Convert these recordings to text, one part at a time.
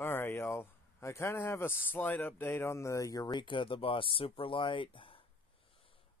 Alright, y'all. I kind of have a slight update on the Eureka the Boss Superlite.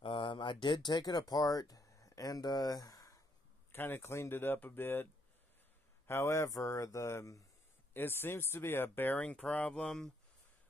Um, I did take it apart and uh, kind of cleaned it up a bit. However, the it seems to be a bearing problem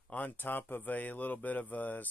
on top of a little bit of a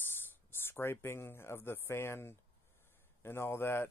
scraping of the fan and all that.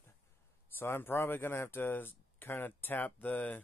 So I'm probably going to have to kind of tap the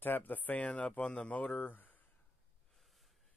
tap the fan up on the motor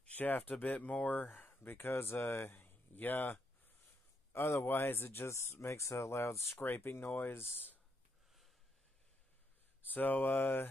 shaft a bit more because uh yeah otherwise it just makes a loud scraping noise. So uh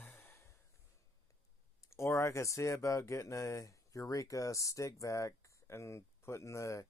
or I could see about getting a Eureka stick vac and putting the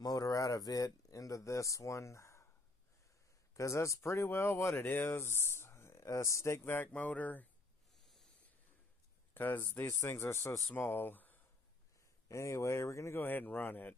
motor out of it into this one. Because that's pretty well what it is a stick vac motor because these things are so small. Anyway, we're going to go ahead and run it.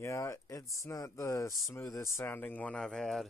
Yeah, it's not the smoothest sounding one I've had.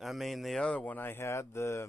I mean, the other one I had, the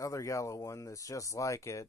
other yellow one that's just like it.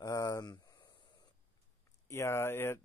Um, yeah, it,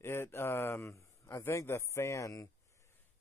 it, um, I think the fan,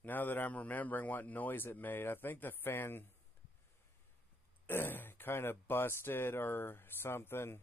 now that I'm remembering what noise it made, I think the fan kind of busted or something.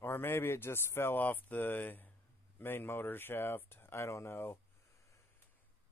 Or maybe it just fell off the main motor shaft. I don't know.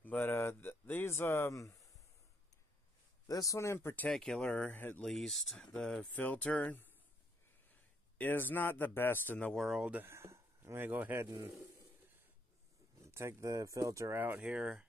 But uh, th these um, this one in particular, at least the filter is not the best in the world. I'm gonna go ahead and take the filter out here.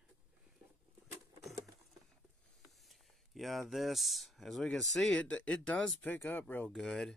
Yeah, this, as we can see, it it does pick up real good.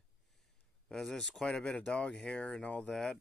There's quite a bit of dog hair and all that.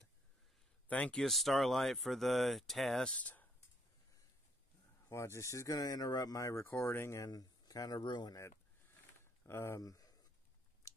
Thank you, Starlight, for the test. Watch She's going to interrupt my recording and kind of ruin it. Um,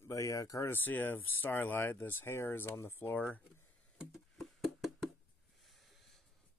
but yeah, courtesy of Starlight, this hair is on the floor.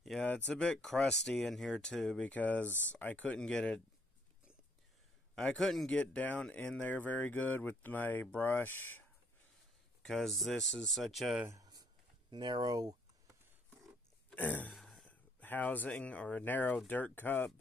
Yeah, it's a bit crusty in here too because I couldn't get it. I couldn't get down in there very good with my brush because this is such a narrow housing or a narrow dirt cup.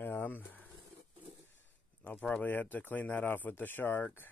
Um, I'll probably have to clean that off with the shark.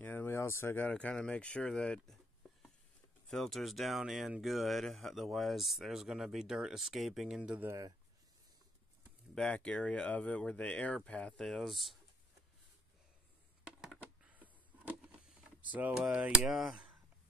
Yeah, we also got to kind of make sure that filters down in good, otherwise there's going to be dirt escaping into the back area of it where the air path is. So, uh, yeah,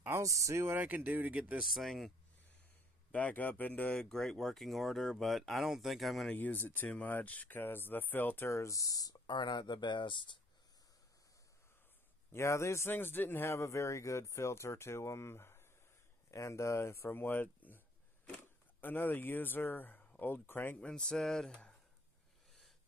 I'll see what I can do to get this thing back up into great working order, but I don't think I'm going to use it too much because the filters are not the best. Yeah, these things didn't have a very good filter to them. And uh, from what another user, Old Crankman, said,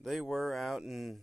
they were out in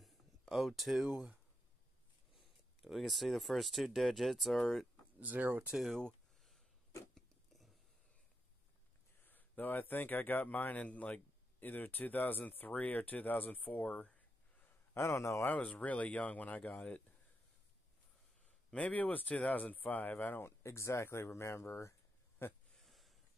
02 we can see the first two digits are 02. Though I think I got mine in like either 2003 or 2004. I don't know. I was really young when I got it. Maybe it was 2005. I don't exactly remember.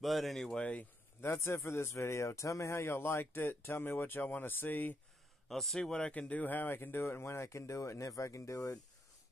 but anyway, that's it for this video. Tell me how y'all liked it. Tell me what y'all want to see. I'll see what I can do, how I can do it, and when I can do it, and if I can do it.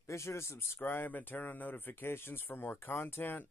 Be sure to subscribe and turn on notifications for more content.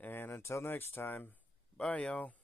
And until next time, bye, y'all.